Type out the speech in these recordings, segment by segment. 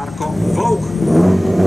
Marko Wołk.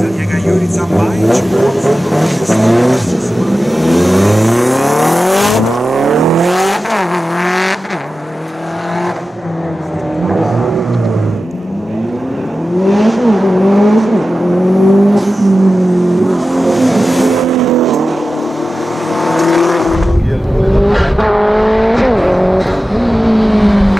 Za niego Jurica Majcz,